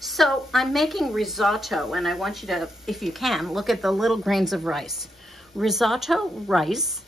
So I'm making risotto and I want you to, if you can, look at the little grains of rice. Risotto rice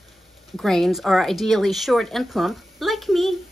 grains are ideally short and plump, like me.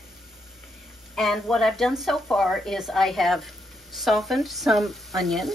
And what I've done so far is I have softened some onion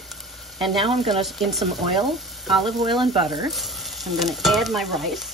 and now I'm gonna, in some oil, olive oil and butter, I'm gonna add my rice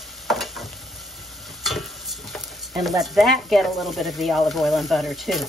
and let that get a little bit of the olive oil and butter too.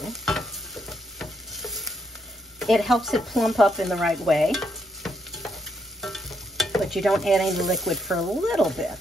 It helps it plump up in the right way, but you don't add any liquid for a little bit.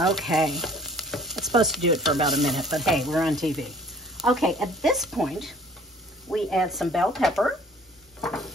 Okay, it's supposed to do it for about a minute, but hey, we're on TV. Okay, at this point, we add some bell pepper.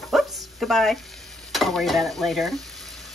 Whoops, goodbye. I'll worry about it later.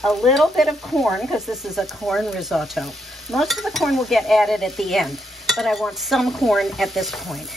A little bit of corn, because this is a corn risotto. Most of the corn will get added at the end, but I want some corn at this point.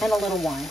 And a little wine.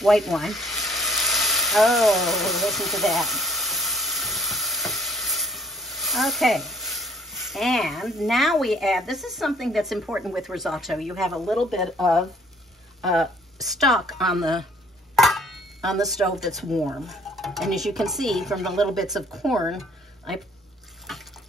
White wine. Oh, listen to that. Okay. And now we add, this is something that's important with risotto. You have a little bit of uh, stock on the, on the stove that's warm. And as you can see from the little bits of corn, I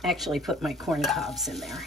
actually put my corn cobs in there.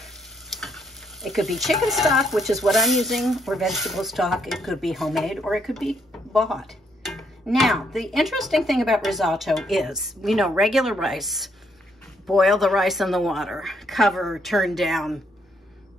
It could be chicken stock, which is what I'm using, or vegetable stock. It could be homemade, or it could be bought. Now, the interesting thing about risotto is, we know regular rice, boil the rice in the water, cover, turn down,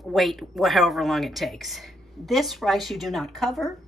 wait however long it takes. This rice you do not cover,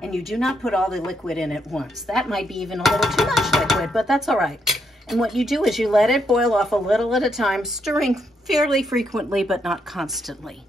and you do not put all the liquid in at once. That might be even a little too much liquid, but that's all right. And what you do is you let it boil off a little at a time, stirring fairly frequently, but not constantly.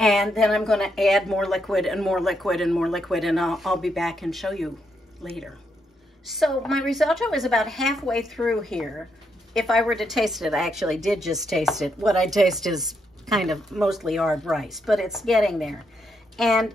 And then I'm going to add more liquid and more liquid and more liquid, and I'll, I'll be back and show you later. So my risotto is about halfway through here. If I were to taste it, I actually did just taste it. What I taste is kind of mostly hard rice, but it's getting there. And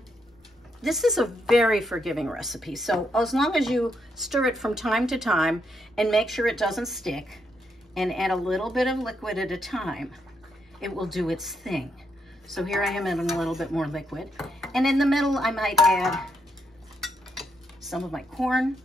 this is a very forgiving recipe. So as long as you stir it from time to time and make sure it doesn't stick and add a little bit of liquid at a time, it will do its thing. So here I am adding a little bit more liquid. And in the middle, I might add some of my corn.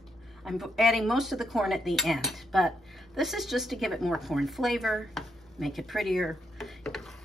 I'm adding most of the corn at the end, but this is just to give it more corn flavor, make it prettier.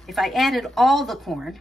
If I added all the corn,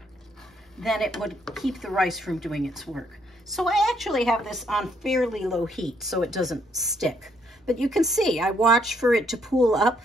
then it would keep the rice from doing its work. So I actually have this on fairly low heat so it doesn't stick. But you can see, I watch for it to pool up,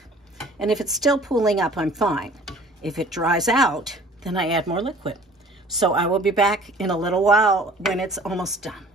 and if it's still pooling up, I'm fine. If it dries out, then I add more liquid. So I will be back in a little while when it's almost done.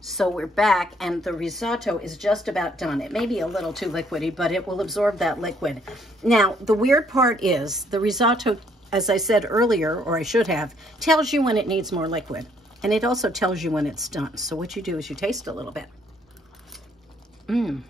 So we're back and the risotto is just about done. It may be a little too liquidy, but it will absorb that liquid. Now, the weird part is the risotto as I said earlier, or I should have, tells you when it needs more liquid. And it also tells you when it's done. So what you do is you taste a little bit. Mmm.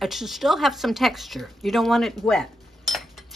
It should still have some texture. You don't want it wet.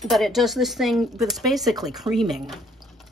But it does this thing that's basically creaming.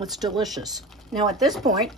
It's delicious. Now at this point,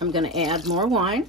I'm going to add more wine.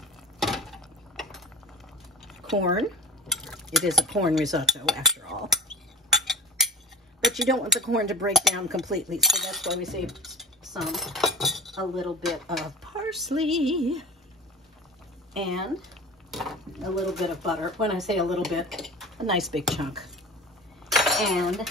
Corn. It is a corn risotto after all but you don't want the corn to break down completely. So that's why we save some, a little bit of parsley and a little bit of butter. When I say a little bit, a nice big chunk. And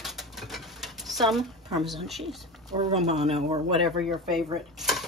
some Parmesan cheese or Romano or whatever your favorite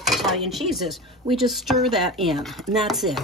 Italian cheese is. We just stir that in and that's it.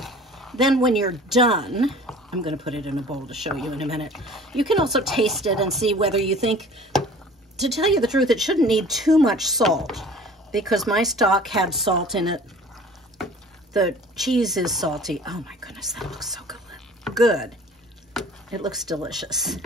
Then when you're done, I'm going to put it in a bowl to show you in a minute. You can also taste it and see whether you think to tell you the truth, it shouldn't need too much salt because my stock had salt in it. The cheese is salty. Oh my goodness, that looks so good. Good. It looks delicious.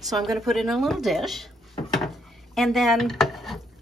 So I'm going to put it in a little dish. And then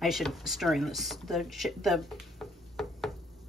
I should stir in this, the, the,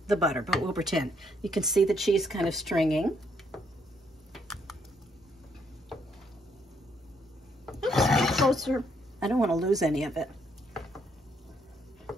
the butter, but we'll pretend. You can see the cheese kind of stringing. Oops, closer. I don't want to lose any of it.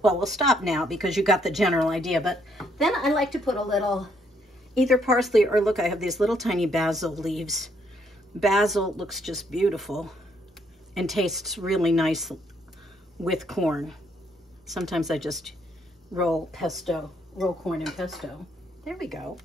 Well, we'll stop now because you got the general idea, but then I like to put a little, either parsley or look, I have these little tiny basil leaves. Basil looks just beautiful and tastes really nice with corn. Sometimes I just roll pesto, roll corn and pesto. There we go.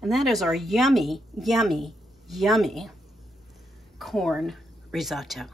And that is our yummy, yummy, yummy corn risotto.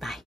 Bye.